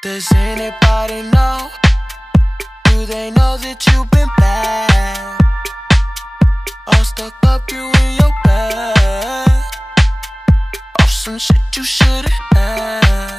Does anybody know? Do they know that you've been bad? All stuck up, you in your bed. Off some shit you shouldn't have.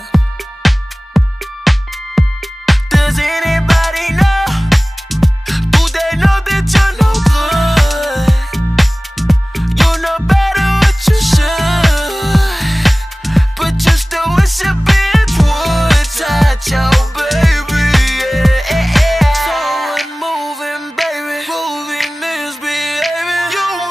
Does anybody?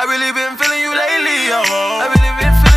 I really been feeling you lately. I really been feeling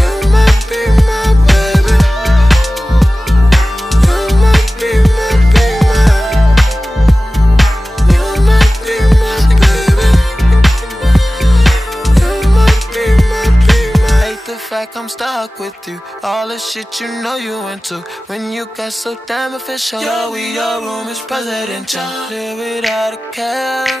fact I'm stuck with you. All the shit you know you went to When you got so damn official, yeah, oh, we your room is presidential. Live without a care.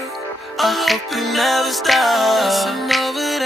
I hope you never stop.